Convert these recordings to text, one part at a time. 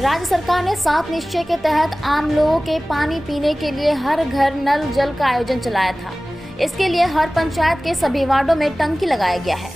राज्य सरकार ने सात निश्चय के तहत आम लोगों के पानी पीने के लिए हर घर नल जल का आयोजन चलाया था। इसके लिए हर पंचायत के सभी वार्डो में टंकी लगाया गया है।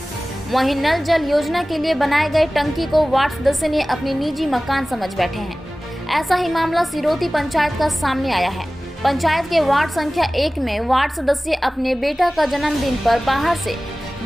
वहीं नल जल योजना के लिए बनाए गए टंकी को वार्ड सदस्य ने अपने निजी मकान समझ बैठे हैं। ऐसा ही मामला सिरोती पंचायत का सामने आया है। पंचायत के वार्ड संख्या एक में वार्ड सदस्य अपने बेटा का जन्मदिन पर बाहर से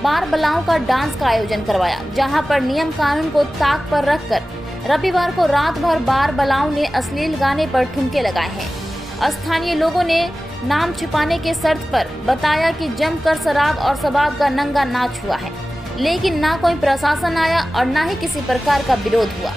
बार बलाओं का डांस का आयोजन करवाया, जहाँ पर नियम कानून को ताक पर रखकर रविवार को रात भर बार बलाओं ने अश्लील गाने पर ठुमके लगाए हैं। स्थानीय लोगों ने नाम छिपाने के शर्त पर बताया कि जमकर शराब और शबाब का नंगा नाच हुआ है। लेकिन ना कोई प्रशासन आया और ना ही किसी प्रकार का विरोध हुआ।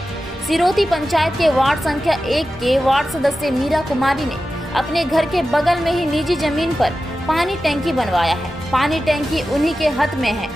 सिरोती पंचायत के वार्ड संख्या एक के वार्ड सदस्य मीरा कुमारी ने अपने घर के बगल में ही निजी ज़मीन पर पानी टैंकी बनवाया है। पानी टैंकी उन्हीं के हद में है,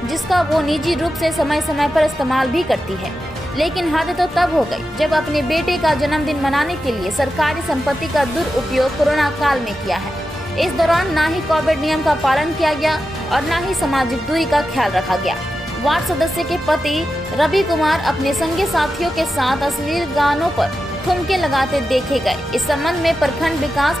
जिसका वो निजी रूप से समय समय पर इस्तेमाल भी करती है। लेकिन हद तो तब हो गई जब अपने बेटे का जन्मदिन मनाने के लिए सरकारी संपत्ति का दुरुपयोग कोरोना काल में किया है। इस दौरान न ही कोविड नियम का पालन किया गया और न ही सामाजिक दूरी का ख्याल रखा गया। वार्ड सदस्य के पति रवि कुमार अपने संगी साथियों के साथ अश्लील गानों पर ठुमके लगाते देखे गए। इस संबंध में प्रखंड विकास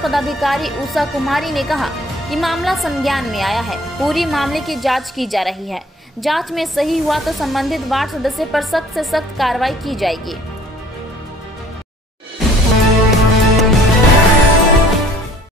पदाधिकारी उषा कुमारी ने कहा कि मामला संज्ञान में आया है। पूरी मामले की जाँच की जा रही है। जाँच में सही हुआ तो संबंधित वार्ड सदस्य पर सख्त से सख्त कार्रवाई की जाएगी।